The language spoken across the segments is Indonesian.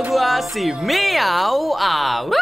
sama gua si Miau Awu.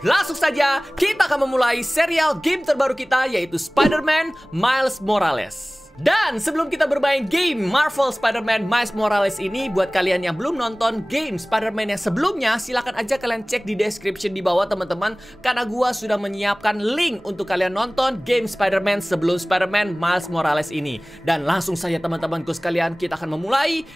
Langsung saja kita akan memulai serial game terbaru kita yaitu Spider-Man Miles Morales. Dan sebelum kita bermain game Marvel Spider-Man Miles Morales ini Buat kalian yang belum nonton game Spider-Man yang sebelumnya Silahkan aja kalian cek di description di bawah teman-teman. Karena gua sudah menyiapkan link untuk kalian nonton game Spider-Man sebelum Spider-Man Miles Morales ini. Dan langsung saja teman-temanku sekalian Kita akan memulai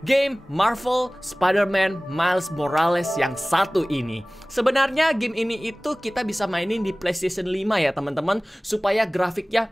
game Marvel Spider-Man Miles Morales yang satu ini. Sebenarnya game ini itu kita bisa mainin di PlayStation 5 ya teman-teman Supaya grafiknya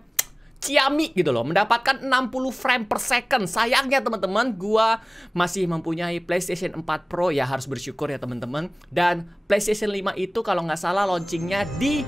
ciami gitu loh mendapatkan 60 frame per second. Sayangnya teman-teman gua masih mempunyai PlayStation 4 Pro. Ya harus bersyukur ya teman-teman. Dan PlayStation 5 itu kalau nggak salah launchingnya di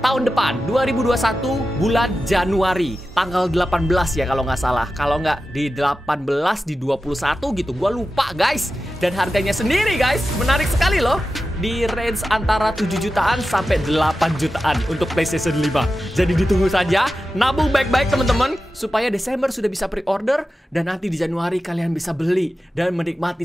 tahun depan 2021 bulan Januari. Tanggal 18 ya kalau nggak salah. Kalau nggak di 18 di 21 gitu. Gua lupa guys. Dan harganya sendiri guys menarik sekali loh di range antara 7 jutaan sampai 8 jutaan untuk PlayStation 5 jadi ditunggu saja nabung baik-baik teman-teman supaya Desember sudah bisa pre-order dan nanti di Januari kalian bisa beli dan menikmati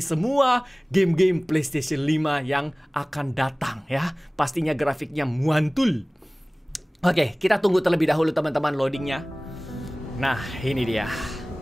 semua game-game PlayStation 5 yang akan datang ya pastinya grafiknya muantul Oke, kita tunggu terlebih dahulu teman-teman loadingnya. Nah, ini dia.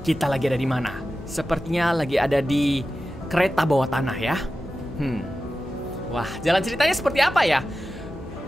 Kita lagi ada di mana? Sepertinya lagi ada di kereta bawah tanah ya. Hmm. Wah, jalan ceritanya seperti apa ya?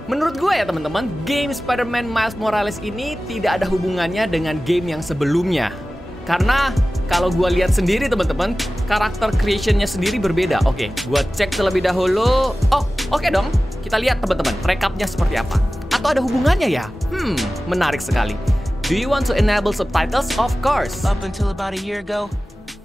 Menurut gue ya teman-teman, game Spider-Man Miles Morales ini tidak ada hubungannya dengan game yang sebelumnya. Karena kalau gue lihat sendiri teman-teman, karakter creationnya sendiri berbeda. Oke, gue cek terlebih dahulu. Oh, oke dong. Kita lihat teman-teman, rekapnya seperti apa. Atau ada hubungannya ya? Hmm, menarik sekali. Do you want to enable subtitles? Of course. Up until about a year ago,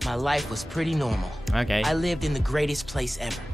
my life was pretty normal. Okay. I lived in the greatest place ever.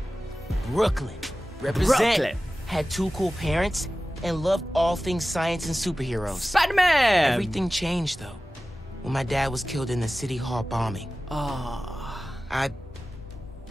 Brooklyn. Represent. Brooklyn. Had two cool parents and loved all things science and superheroes. Spider-Man. Everything changed though when my dad was killed in the city hall bombing. Oh. I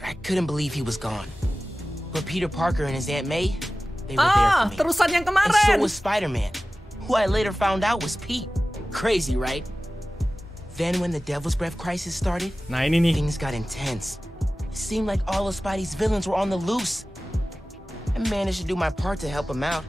I couldn't believe he was gone. But Peter Parker and his Aunt May, they were Ah, there for me. terusan yang And so was Spider-Man, who I later found out was Pete. Crazy, right? Then when the Devil's Breath crisis started, Nah, ini nih. things got intense. It seemed like all of Spidey's villains were on the loose. I managed to do my part to help him out.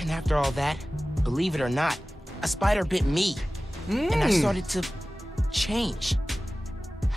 And after all that, believe it or not, a spider bit me. And I Hmm. started to change.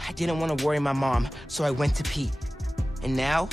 I didn't want to worry my mom, so I went to Pete. And now,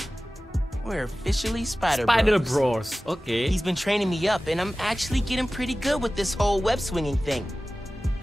we're officially Spider Spider Bros. Bros. Oke. He's been training me up, and I'm actually getting pretty good with this whole web swinging thing.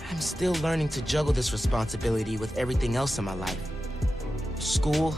I'm still learning to juggle this responsibility with everything else in my life school,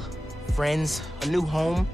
friends, a new home.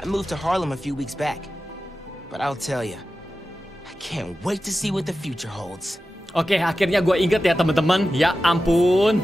I moved to Harlem a few weeks back. But I'll tell you, I can't wait to see what the future holds. Oke, akhirnya gue inget ya teman-teman. Ya ampun.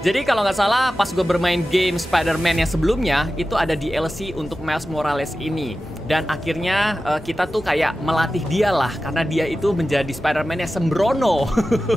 Jadi kalau nggak salah pas gue bermain game Spider-Man yang sebelumnya itu ada DLC untuk Miles Morales ini dan akhirnya eh, kita tuh kayak melatih dia lah karena dia itu menjadi Spider-Man yang sembrono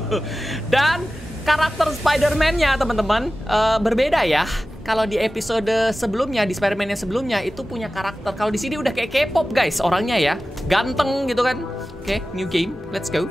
dan karakter Spider-Man-nya teman-teman eh, berbeda ya. Kalau di episode sebelumnya di Spider-Man yang sebelumnya itu punya karakter. Kalau di sini udah kayak K-pop guys orangnya ya, ganteng gitu kan. Oke, new game, let's go.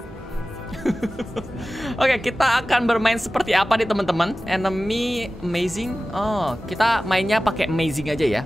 Oke, kita akan bermain seperti apa nih teman-teman? Enemy amazing. Oh, kita mainnya pakai amazing aja ya.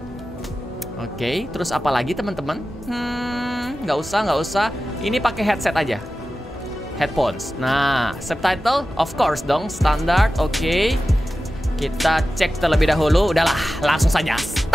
Oke, terus apa lagi teman-teman? Hmm, nggak usah, nggak usah. Ini pakai headset aja. Headphones. Nah, subtitle of course dong, standar. Oke. Kita cek terlebih dahulu. Udahlah, langsung saja start.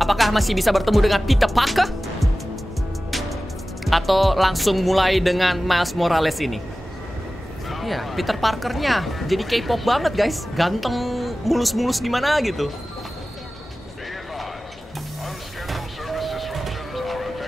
Apakah masih bisa bertemu dengan Peter Parker? Atau langsung mulai dengan Miles Morales ini? Ya, Peter Parkernya jadi K-pop banget guys, ganteng mulus-mulus gimana gitu.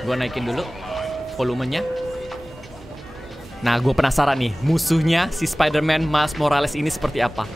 Gue naikin dulu volumenya. Nah, gue penasaran nih, musuhnya si Spider-Man Miles Morales ini seperti apa?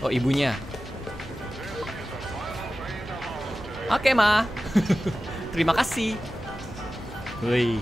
Oh, ibunya. Oke, Ma. Terima kasih. Wih.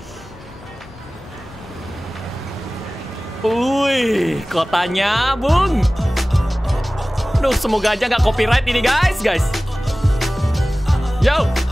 Wih, kotanya, Bung. Duh, semoga aja nggak copyright ini, guys, guys. Yo.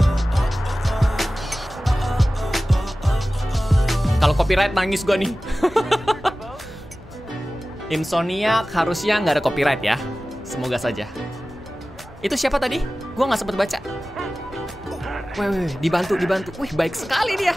Kalau copyright nangis gua nih. Insomniac harusnya nggak ada copyright ya. Semoga saja. Itu siapa tadi? Gua nggak sempet baca. Wih, wih, dibantu, dibantu. Wih, baik sekali dia.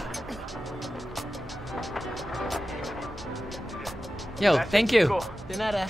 Yo, thank you. De nada.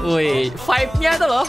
Wih, vibe-nya tuh loh.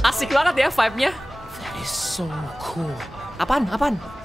Asik banget ya vibe-nya. That is so cool. Apaan? Apaan?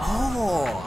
Oh.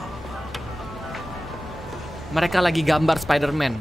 Mereka lagi gambar Spider-Man.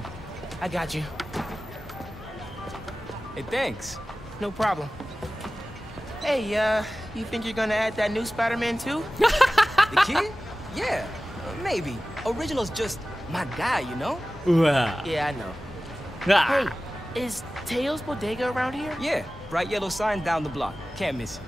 I got you. Hey, thanks. No problem. Hey, uh, you think you're gonna add that new Spider-Man too? The kid? Yeah, uh, maybe. Original's just my guy, you know? Wah. Yeah, I know. Wah. Hey, is Teo's Bodega around here? Yeah, bright yellow sign down the block. Can't miss it.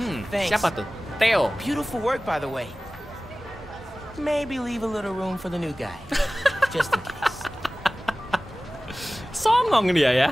Hmm, Thanks. siapa tuh? Theo. Beautiful work, by the way. Maybe leave a little room for the new guy. Just in case. Songong dia ya.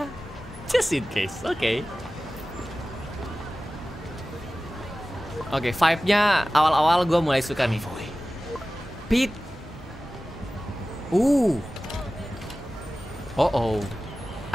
Just in case. Oke. Oke, vibe-nya awal-awal gue mulai suka nih. Pete. Uh. Oh oh.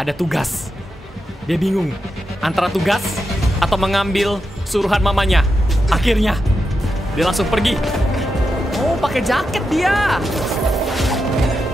Ada tugas. Dia bingung antara tugas atau mengambil suruhan mamanya. Akhirnya dia langsung pergi. Oh, pakai jaket dia.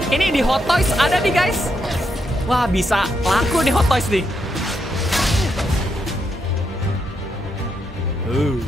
Ini di Hot Toys ada nih, guys. Wah, bisa laku di Hot Toys nih. Uh.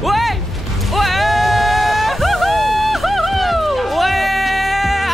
Woi! Woi!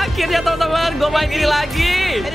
Akhirnya teman-teman, gue main ini lagi.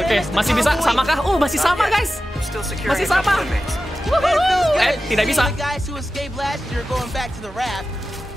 Oke, masih bisa sama kah? Uh, masih sama, guys. Masih sama. Inmates. Eh, tidak bisa. The guys who escaped last year going back to the raft.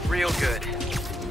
Real good.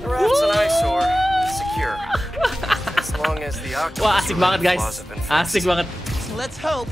The raft's an eyesore. Secure. As long as the octopus Wah, asik banget, guys. laws have been. Asik banget. Let's hope.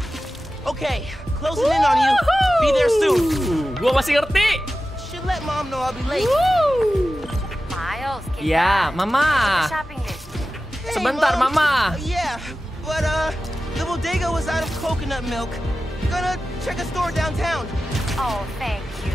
Okay, closing in on you. Be there soon. Gua masih ngerti. Should let mom know I'll be late. Miles, get Ya, back. Mama. Shopping list. Hey, Sebentar, Mom. Mama. Yeah, but uh, the bodega was out of coconut milk. Gonna check a store downtown. Oh, thank you.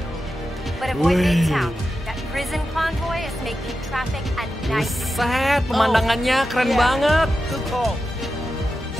But avoid. Midtown. That prison convoy is making traffic a nightmare. Pemandangannya keren yeah. banget. Good call.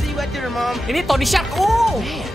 See you at dinner, mom. Ini Tony Stark. Uh, Man,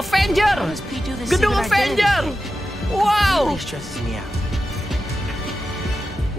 Avenger. Gedung Avenger. Wow.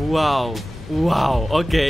Wow. Wow, oke.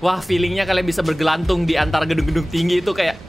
Wah, feelingnya kalian bisa bergelantung di antara gedung-gedung tinggi itu kayak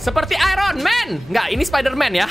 seperti Iron Man. Nggak, ini Spider-Man ya.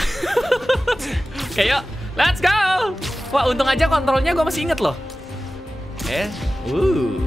Oke, yuk. Let's go. Wah, untung aja kontrolnya gue masih inget loh. Eh, uh.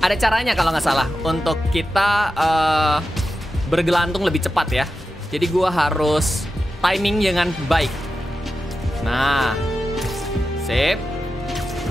Ada caranya kalau nggak salah untuk kita eh, bergelantung lebih cepat ya. Jadi gua harus timing dengan baik. Nah, sip.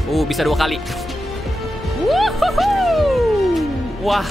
Uh, bisa dua kali. Wah,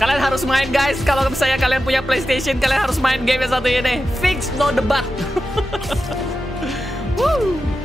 kalian harus main guys. Kalau misalnya kalian punya PlayStation, kalian harus main game yang satu ini. Fix no debat.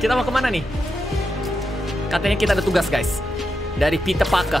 Kita mau ke mana nih? Katanya kita ada tugas guys. Dari Peter Parker.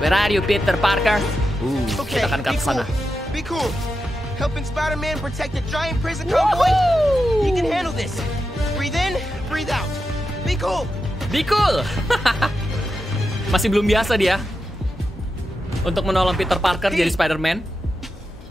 Where are you, Peter Parker? Uh, Okay, kita akan ke be sana. cool. Be cool. Helping Spider-Man protect a giant prison convoy. He can handle this. Breathe in, breathe out. Be cool. Be cool. Masih belum biasa dia. Untuk menolong Peter Parker jadi Spider-Man.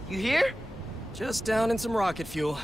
You hear? Just down in some rocket fuel.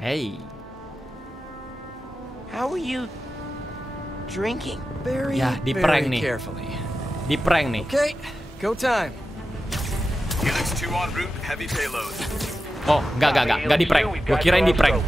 Hey. How are you drinking? Very, Ya, di very prank nih. carefully. Di prank nih. Okay, go time. Helix 2 en route, heavy payload. Oh, enggak, enggak, enggak. Enggak di prank. Gua kirain di prank.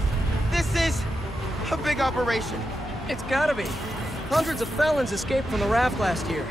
This is a big operation. It's gotta be. Hundreds of felons escaped from the raft last year.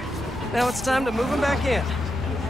Now it's time to move them back in.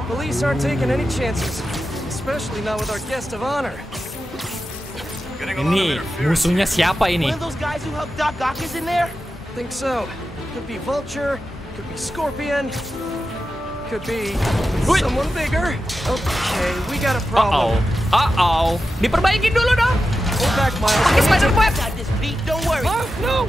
Police aren't taking any chances, especially not with our guest of honor. Getting a lot of Ini interference. musuhnya siapa One ini? of those guys who helped Doc Ock is in there? Think so. Could be Vulture, could be Scorpion, could be Wait. someone bigger. Okay, we got a problem. Uh-oh. problem. Uh-oh. Diperbaikin dulu dong. Hold back, Miles. Pakai spider web. Got this beat, don't worry. Huh? No.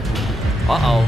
Uh-oh.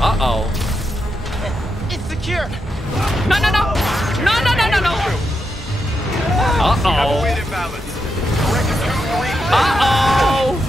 Uh-oh. It's secure. No, no, no. No, no, no, no, no. Uh-oh. Uh-oh.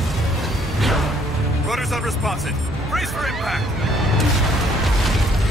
Rudder's unresponsive. Brace for impact.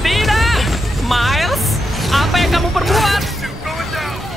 Tidak. Miles. Apa yang kamu perbuat? Two going down.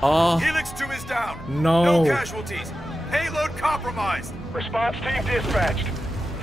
Oh, Helix 2 is down. No. No casualties. Payload compromised. Response team dispatched.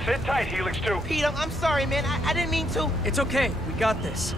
Sit tight, Helix 2. Pete, I'm, I'm sorry, man. I, I didn't mean to. It's okay. We got this.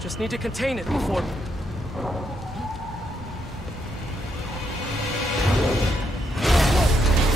Just need to contain it before...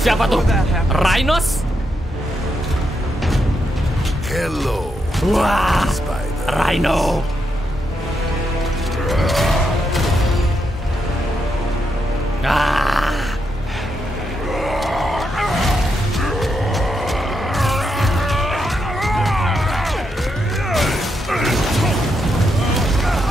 siapa tuh? Rhinos? Hello, Wah, Spider. Rhino. Ah.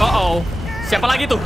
Oh oh, siapa lagi tuh?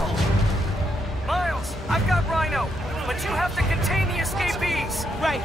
Miles, I've got Rhino, but you have to contain the escapees. Right.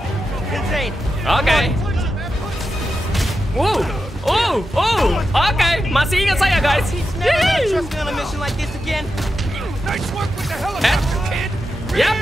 Contain. Uh, uh, uh. Oke, masih ingat saya guys. Yeay. Eh. Yep.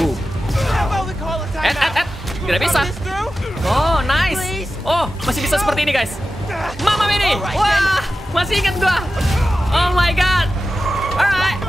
Uh. eh, timeout? eh. Tidak bisa. Oh, nice. Oh, masih bisa seperti ini, guys. Mama Mini. Wah, masih ingat gua. Oh my god. Alright.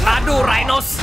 Aduh, Rhinos.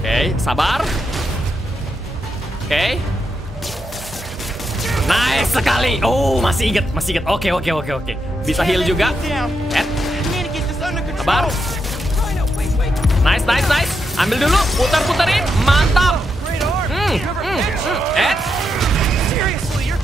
Oke, sabar. Oke. Nice sekali. Oh, masih ingat, masih ingat. Oke, oke, oke, oke. Bisa heal juga. Control. sabar. Nice, nice, nice. Ambil dulu, putar-putarin. Mantap. Hmm, hmm, hmm. You.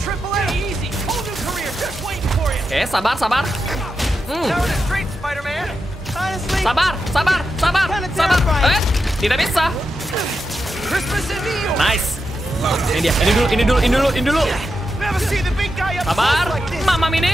oke, sabar, sabar. Hmm. Sabar, sabar, sabar, sabar. Eh, tidak bisa. Nice. Ini dia, ini dulu, ini dulu, ini dulu, ini dulu. Sabar, close like this. Mama Mini.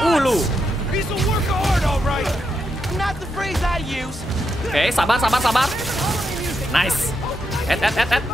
Ulu. Oke, sabar, sabar, sabar. Nice. Et, et, et, et.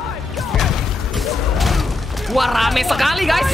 Wah, rame sekali, guys.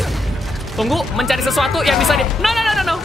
Tunggu, mencari sesuatu yang bisa di... No, no, no, no, no.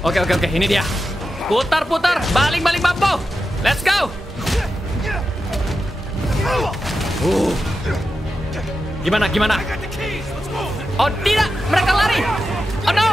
Oke, oke, oke. Ini dia. Putar, putar. Balik, balik, bambu. Let's go. Uh. Gimana, gimana? Got the keys. Let's move. Oh, tidak. Mereka lari. Oh, no.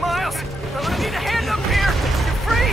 Miles, I need a hand up here. You're free.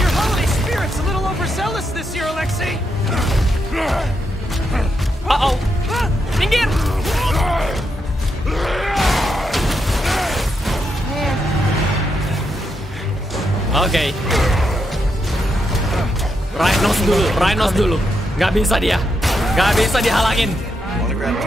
Your holiday spirit's a little overzealous this year, Alexei. Uh-oh. Minggir. Oke. Rhinos dulu. Gak bisa dia. Gak bisa dihalangin.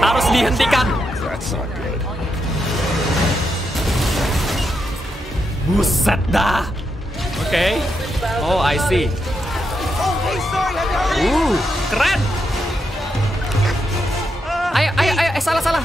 Harus dihentikan. Buset dah. Oke. Oh, I see. Uh, keren. Ayo, ayo, ayo. Eh, salah, salah.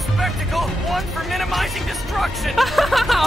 one for minimizing destruction.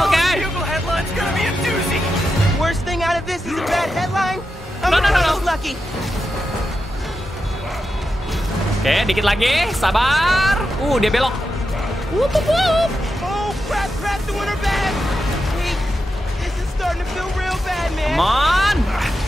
Oke. Bugle headline's gonna be a doozy. Worst thing out of this is a bad headline. I'm No, no, no, so no. lucky. Oke, dikit lagi. Sabar. Uh, dia belok. Wup, wup, wup. Oh, crap, crap, doing her bad. Hey, this is starting to feel real bad, man. Come on.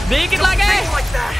Dikit lagi. Like that.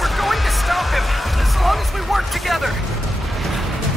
We're going to stop him as long as we work together.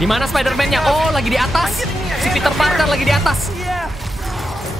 Di mana Spider-Man-nya? Oh, lagi di atas. Si Peter Parker lagi di atas. Yeah.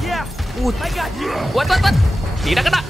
Yeah. Uh, what, what, what? Tidak kena.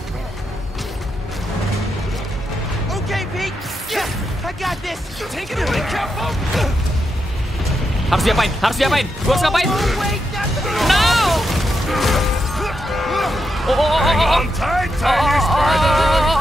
Okay, Pete. Yeah, I got this. Take it away, Capo. Harus diapain? Harus diapain? Gua harus ngapain? Oh, No! Oh, oh, oh, oh, oh. Oh, oh, oh,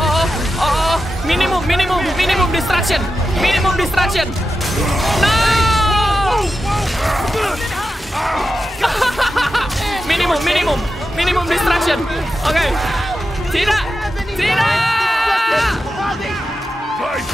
oh, oh, oh. Minimum, minimum, minimum distraction. Minimum distraction. No! Minimum, minimum, minimum distraction. Oke. Tidak, tidak.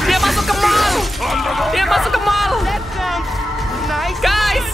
Dia masuk ke mall. Dia masuk ke nice. Guys.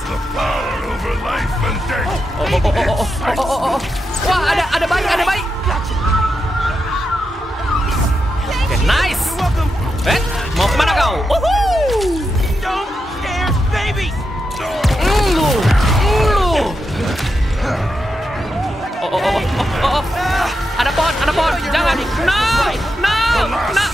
Oh, oh, oh, oh, oh, oh, oh, oh.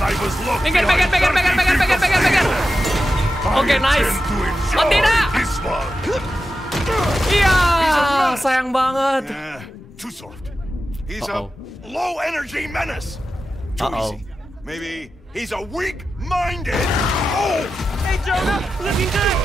Pegang, I pegang, pegang, pegang, pegang, pegang, pegang. Oke, nice. Oh, tidak. Iya, sayang banget. Uh, too soft. He's a low energy menace. Too Uh-oh. easy. Maybe he's a weak minded. Oh, Hey, Jonah! Looking good!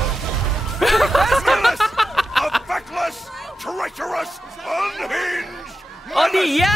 a feckless, treacherous, unhinged. Oh dia,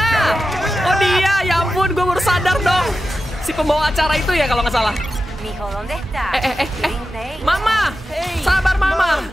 oh dia, ya ampun, gue baru sadar dong. Si pembawa acara itu ya kalau nggak salah. Mijo, ¿dónde estás? Eh, eh, eh, eh. Mama, Hey! sabar mama.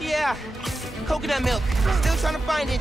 Yeah, coconut milk. Still trying to find it.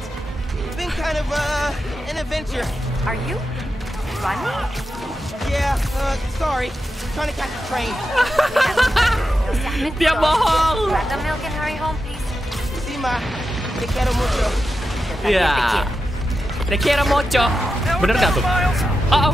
Been kind of, uh, an adventure. Are you running? Yeah, uh, sorry. Trying to catch a train. Dia bohong. Grab the milk and hurry home, please. See, ma. Te quiero mucho. Te Iya. quiero. Te. Now we're Bener nggak down, tuh? Miles. Oh,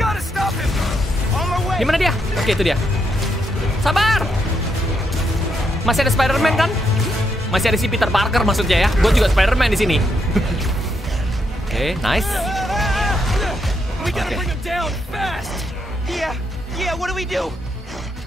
di mana dia? Oke, itu dia. Sabar. Masih ada Spider-Man kan? Masih ada si Peter Parker maksudnya ya. Gue juga Spider-Man di sini. Oke, okay, nice.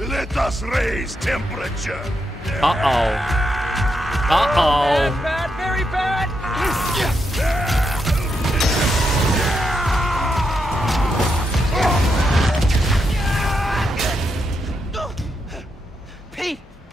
Let us raise temperature. Uh oh. Uh oh. Bad, bad, very bad.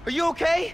Are you okay?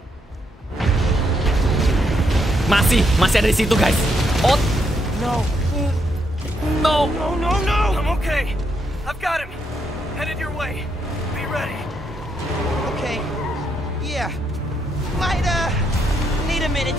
Masih, masih ada di situ, guys. Oh, No. no. No, no, no! I'm okay. I've got him. Headed your way. Be ready. Okay. Yeah. Might, uh, need a minute.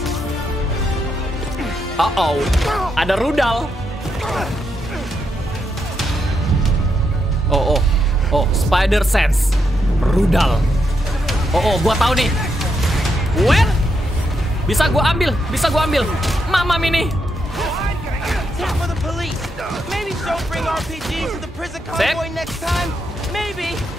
Uh-oh. Ada rudal. Oh, oh. Oh, spider sense. Rudal. Oh, oh, gua tahu nih. Well, bisa gua ambil, bisa gua ambil. Mama mini.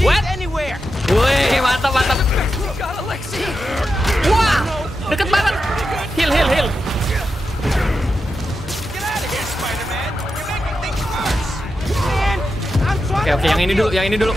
What? Wih, mantap, mantap. Wah, deket banget. Heal, heal, heal. Oke, okay, oke, okay, yang ini dulu, yang ini dulu.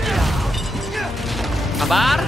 Kabar?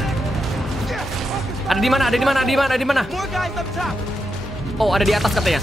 Ada di mana? Ada di mana? Ada di mana? Ada di mana? Oh, ada di atas katanya.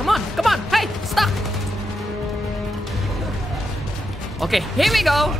Come on, come on. Hey, stop. Oke, here we go.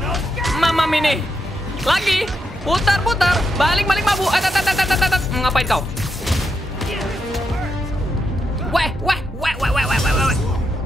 Mama mini. Lagi. Putar, putar. Balik, balik, mabu. Eh, tet, tet, tet. Hmm, Ngapain kau? Weh, weh, weh, weh, weh, weh, weh, weh.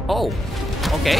Oh, oke.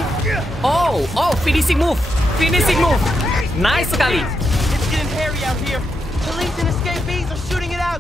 Oh, oh, finishing move. Finishing move. Nice sekali. Hairy out here. Police and escapees are shooting it out.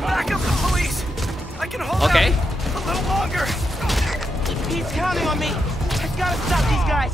Back up the police. I can hold Okay. out a little longer. He's counting on me. I gotta stop these guys.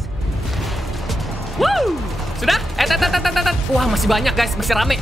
Woo! Sudah? Eh, tet, tet, tet, tet. Wah, masih banyak guys, masih rame.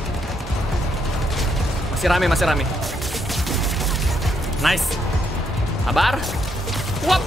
Masih rame, masih rame. Nice. Sabar. Wop.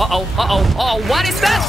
Oh oh, oh oh, oh, what is that?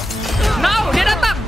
No, dia datang.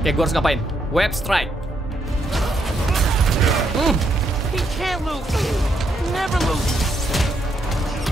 Oke, gue harus ngapain? Web strike. Hmm, He can't lose. Never lose.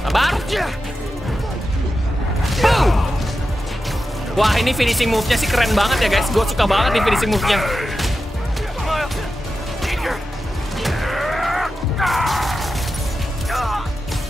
sabar. Boom. Wah, ini finishing move-nya sih keren banget ya guys. Gue suka banget nih finishing move-nya.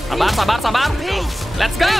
Sabar, sabar, sabar. Let's go.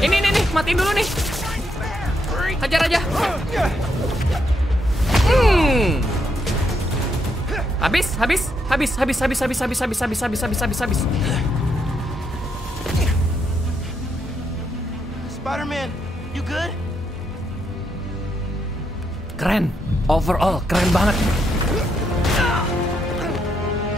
Ini, ini, nih, matiin dulu nih. Hajar aja. Hmm. Habis, habis, habis, habis, habis, habis, habis, habis, habis, habis, habis, habis, habis. Spider-Man, you good? Keren. Overall, keren banget.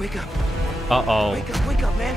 Wake up. Uh oh. Wake up. Wake up, man.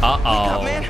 Uh-oh. Wake up, man.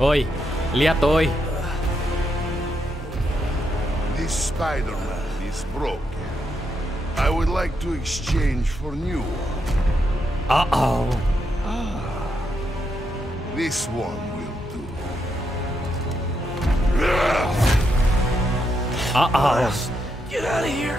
Oi, lihat oi. This Spider-Man is broken. I would like to exchange for new one. Uh-oh. This one will do. Uh-oh. Get out of here!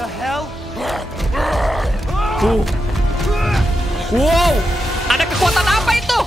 The hell Uh. Wow, ada kekuatan apa itu?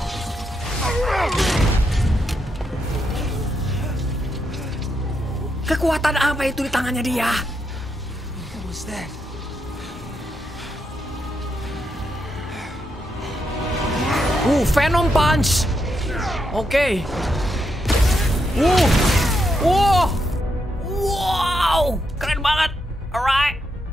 Kekuatan apa itu di tangannya dia? What was that? Uh, Venom Punch. Oke. Uh. Wow.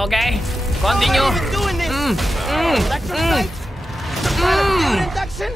Oke, continue. Doing this. Mm, mm, induction?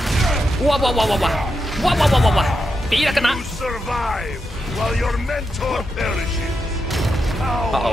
Wah, wah, wah, wah, wah. Wah, wah, wah, wah, wah. Tidak kena. Uh-oh,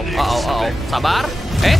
uh-oh, uh-oh. Sabar. Eh,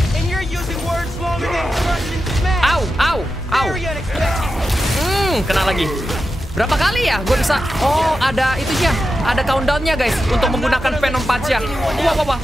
au, au, au. Hmm, kena lagi. Berapa kali ya gue bisa? Oh, ada itu ya. Ada countdownnya guys untuk menggunakan Venom ya. Wah, wah, wah.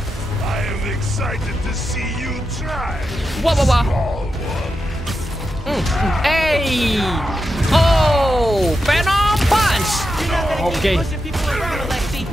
I am excited to see you try. Wah, wah, wah. Small one. Hey. Oh, Venom Punch. You're not gonna Okay. keep pushing people around, Alexi.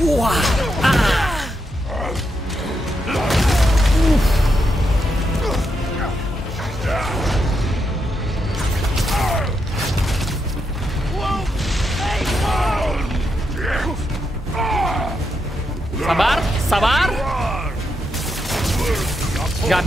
Wah. Ah. Sabar,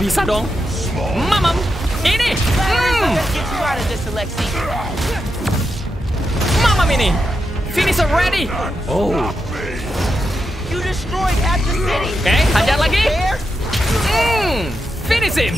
Bisa dong. Mamam. Ini. Hmm. Mamam ini. Finish already. Oh. Oke, city. hajar lagi. Hmm. Finish him.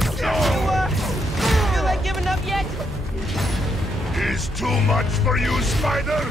Is too much for you, Spider?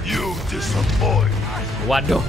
You disappoint. Waduh.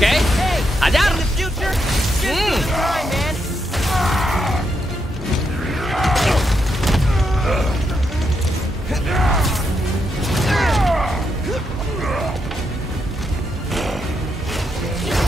Man.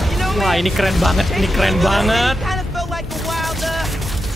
You know, Wah, ini keren banget. Ini keren banget.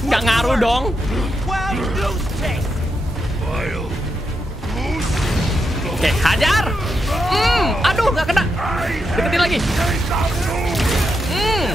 Nggak ngaruh dong. Oke, hajar. Hmm, aduh, nggak kena. Deketin lagi. Hmm.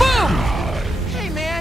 Boom. Hey, man,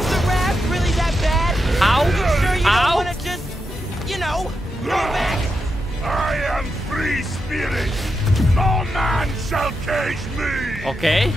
is the raft really that bad? Ow. You sure you Ow. don't want to just, you know, go back? I am free spirit. No man shall cage me. Oke.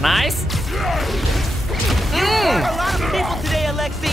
Nice. A lot of people today, Alexi.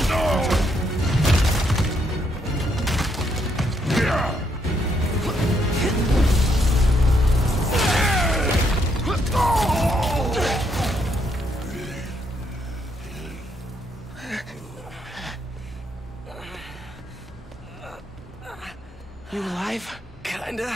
You alive? Kinda.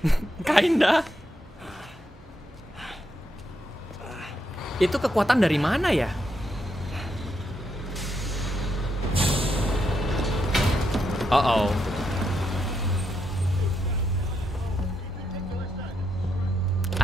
Kinda. Itu kekuatan dari mana ya? Uh oh.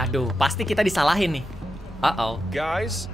Aduh, pasti kita disalahin nih. Uh oh. Guys,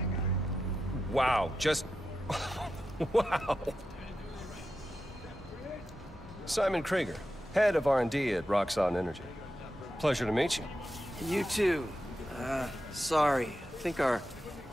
wow, just wow. Simon Krieger, head of R&D at Roxxon Energy. Pleasure to meet you. You too. Uh, sorry. I think our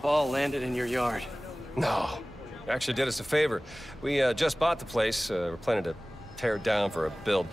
ball landed in your yard. No, actually did us a favor. We uh, just bought the place. Uh, we're planning to tear down for a build.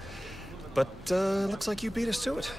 But uh, looks like you beat us to it.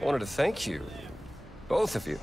I wanted to thank you, both of you.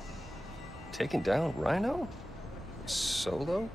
Taking down Rhino? Solo?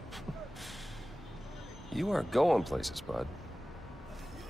you are going places, bud.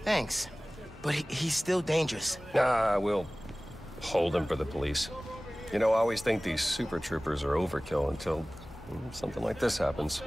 Thanks. But he, he's still dangerous. Nah, we'll hold him for the police. You know, I always think these super troopers are overkill until something like this happens.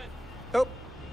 Oh,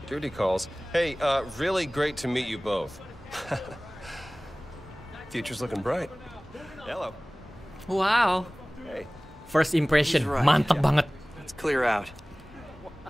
duty calls. Hey, uh, really great to meet you both. Future's looking bright. Hello. Wow. Hey. First impression, He's right. mantep banget. Let's clear out.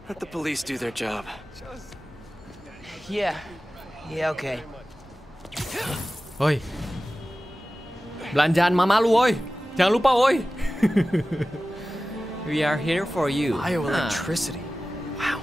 Let the police do their job. Yeah. Yeah, okay. Woi. Belanjaan mama lu, woi. Jangan lupa, woi. We are here for you. Hah. Bioelectricity. Ah. Wow.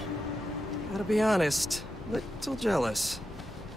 Gotta be honest, little jealous.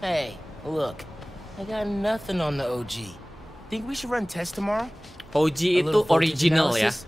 Hey, look. I got nothing on the OG. Think we should run tests tomorrow? OG A itu little voltage original ya. analysis?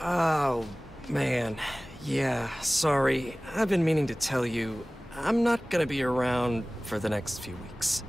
Oh, man. Yeah, sorry. I've been meaning to tell you, I'm not gonna be around for the next few weeks.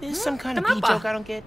This is some kind of B Kenapa? joke I don't get.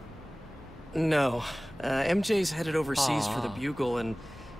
No. Uh, MJ's headed overseas for the Bugle and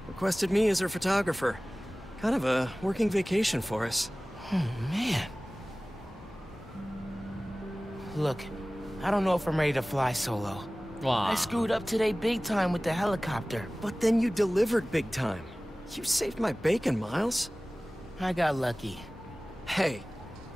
requested me as her photographer. Kind of a working vacation for us. Oh, Man. Look, I don't know if I'm ready to fly solo. Wah. I screwed up today big time with the helicopter. But then you delivered big time. You saved my bacon, Miles. I got lucky. Hey,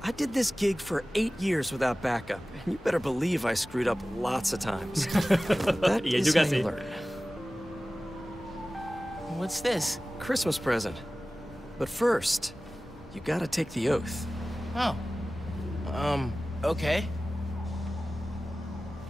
I did this gig for eight years without backup, and you better believe I screwed up lots of times. that Iya is juga how sih. you learn. What's this? Christmas present. But first, you gotta take the oath. Oh. Um, okay.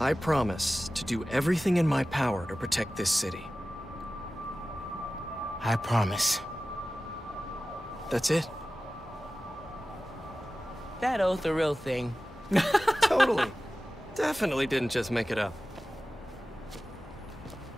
I promise to do everything in my power to protect this city. I promise. That's it. That oath a real thing. Totally. Definitely didn't just make it up.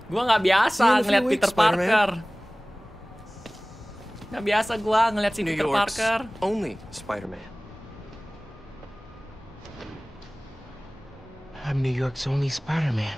Gua nggak See you in biasa ngeliat Peter Parker. Nggak biasa gua ngeliat si New Peter York's Parker. only Spider-Man. I'm New York's only Spider-Man.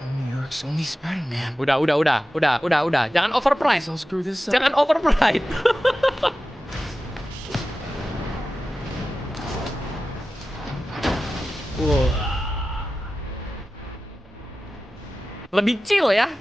I'm New York's only Spider-Man. Udah, udah, udah, udah, udah, udah. Jangan overpride. I'll screw this up. Jangan overpride. Wah. Lebih chill ya.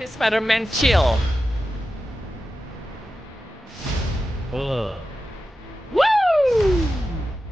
Ini Spider-Man chill. Woo!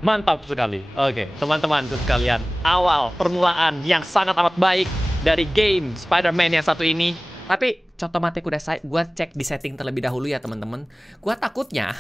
Mantap sekali. Oke, teman-teman sekalian. Awal permulaan yang sangat amat baik dari game Spider-Man yang satu ini. Tapi contoh mati udah saya gua cek di setting terlebih dahulu ya, teman-teman. Gua takutnya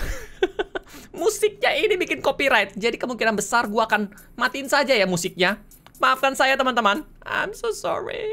musiknya ini bikin copyright. Jadi kemungkinan besar gua akan matiin saja ya musiknya. Maafkan saya, teman-teman. I'm so sorry.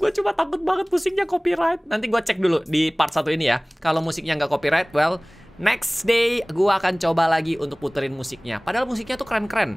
gue cuma takut banget musiknya copyright. Nanti gue cek dulu di part satu ini ya. Kalau musiknya nggak copyright, well, next day gue akan coba lagi untuk puterin musiknya. Padahal musiknya tuh keren-keren.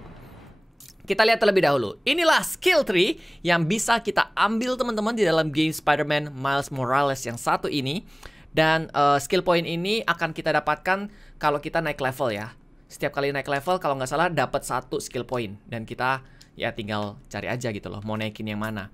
Kita lihat terlebih dahulu. Inilah skill tree yang bisa kita ambil teman-teman di dalam game Spider-Man Miles Morales yang satu ini. Dan eh, skill point ini akan kita dapatkan kalau kita naik level ya. Setiap kali naik level kalau nggak salah dapat satu skill point dan kita ya tinggal cari aja gitu loh mau naikin yang mana.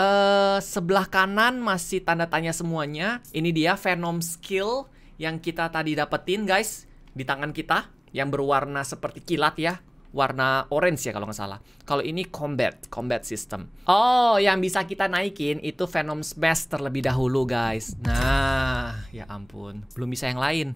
Eh sebelah kanan masih tanda tanya semuanya. Ini dia Venom skill yang kita tadi dapetin guys di tangan kita yang berwarna seperti kilat ya. Warna orange ya kalau nggak salah. Kalau ini combat, combat system. Oh, yang bisa kita naikin itu Venom Smash terlebih dahulu guys. Nah, ya ampun, belum bisa yang lain.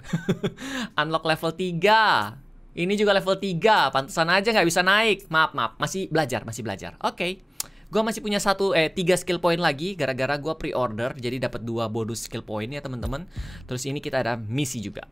Unlock level 3. Ini juga level 3, pantesan aja nggak bisa naik. Maaf, maaf, masih belajar, masih belajar. Oke. Gua masih punya satu eh tiga skill point lagi gara-gara gua pre-order jadi dapat dua bonus skill point ya teman-teman. Terus ini kita ada misi juga.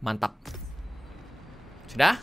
Mantap. Sudah?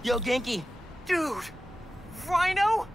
Yo, Genki. Dude! Rhino?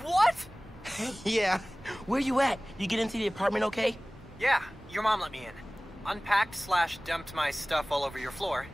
What? yeah. Where you at? You get into the apartment okay? Yeah, your mom let me in. Unpacked slash dumped my stuff all over your floor.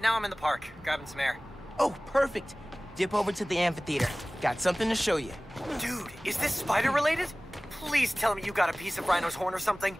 Now I'm in the park, grabbing some air. Oh, perfect. Dip over to the amphitheater. Got something to show you. Dude, is this spider related? Please tell me you got a piece of Rhino's horn or something.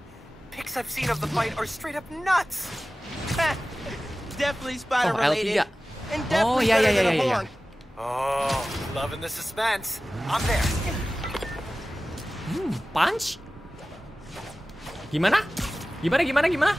Pics I've seen of the fight are straight up nuts. definitely spider Oh, related. L3. And Oh, definitely yeah, better yeah, yeah, yeah, yeah. horn. Oh, loving the suspense. I'm there. Hmm, Punch? Gimana? Gimana gimana gimana?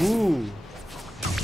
Ooh.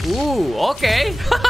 Uh, oke.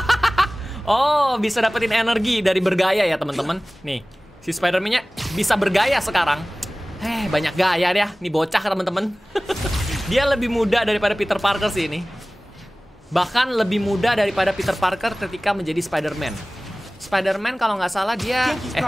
oh, bisa dapetin energi dari bergaya ya, teman-teman. Nih, si Spider-Man-nya bisa bergaya sekarang. Eh, banyak gaya dia. Nih bocah, teman-teman. Dia lebih muda daripada Peter Parker sih ini. Bahkan lebih muda daripada Peter Parker ketika menjadi Spider-Man. Spider-Man kalau nggak salah dia eh,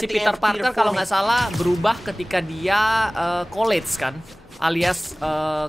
si Peter Parker kalau nggak salah berubah ketika dia uh, college kan, alias uh,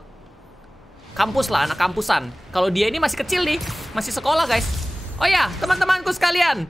kampus lah, anak kampusan. Kalau dia ini masih kecil nih, masih sekolah guys. Oh ya, teman-temanku sekalian,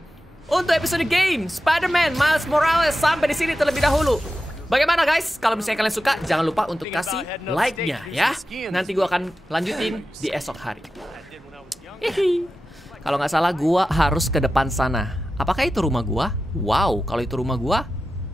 untuk episode game Spider-Man Miles Morales sampai di sini terlebih dahulu. Bagaimana guys? Kalau misalnya kalian suka, jangan lupa untuk kasih like-nya ya. Nanti gua akan lanjutin di esok hari. Hihi. Kalau nggak salah gua harus ke depan sana. Apakah itu rumah gua? Wow, kalau itu rumah gua,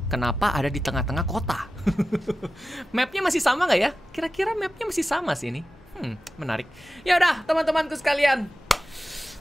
kenapa ada di tengah-tengah kota? mapnya masih sama nggak ya? Kira-kira mapnya masih sama sih ini. Hmm, menarik. Ya udah, teman-temanku sekalian.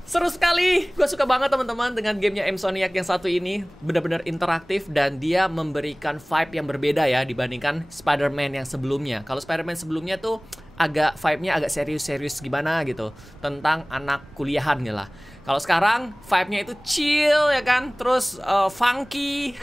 Seru sekali. Gue suka banget teman-teman dengan gamenya Insomniac yang satu ini. Benar-benar interaktif dan dia memberikan vibe yang berbeda ya dibandingkan Spider-Man yang sebelumnya. Kalau Spider-Man sebelumnya tuh agak vibe-nya agak serius-serius gimana gitu. Tentang anak kuliahan gitu lah. Kalau sekarang vibe-nya itu chill ya kan. Terus uh, funky.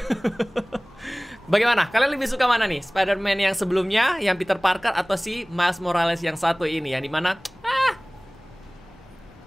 Bagaimana? Kalian lebih suka mana nih? Spider-Man yang sebelumnya, yang Peter Parker atau si Miles Morales yang satu ini? Yang di mana ah,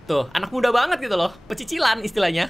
Tuh, anak muda banget gitu loh. Pecicilan istilahnya.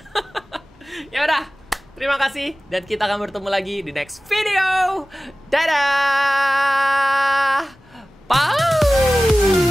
ya udah, terima kasih dan kita akan bertemu lagi di next video. Dadah. Bye.